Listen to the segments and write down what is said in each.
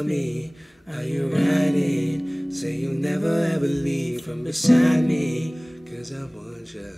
love me? Are you riding? Say you'll never ever leave from beside me. Cause I want you,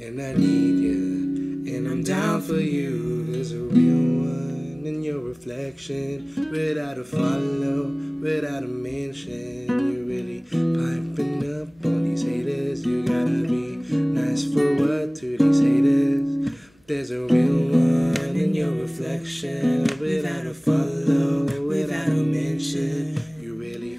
and I need you, and I'm down for you. There's a real one in your reflection, without a follow, without a mention. You're really piping up on these haters. You gotta be nice for what to these haters. There's a real one in your reflection, without a follow, mention. You really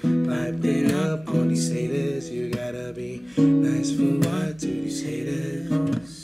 piping up on these haters. You gotta be nice for what to these haters.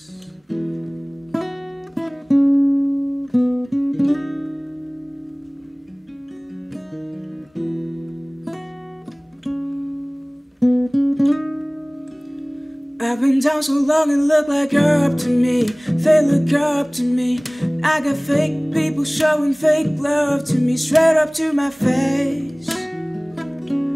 Been down so long and look like you're up to me. They look up to me. I got fake people showing fake love to me, straight up to my face.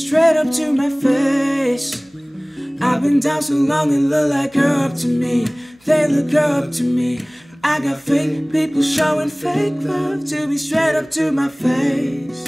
Straight up to my face. I've been down so long and look like you're up to me. They look up to me. I got fake people showing fake love to me, straight up to my face.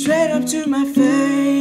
Straight up to my face.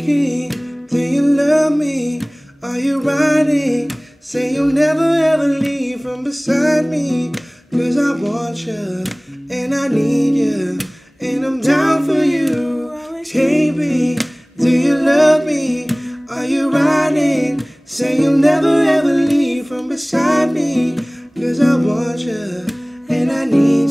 key. Do you love me? Are you riding? Say you'll never ever leave from beside me. Cause I want you and I need you. And I'm down for you. Baby. Do you love me? Are you riding? Say you'll never ever leave from beside me. Cause I want you and I need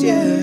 you.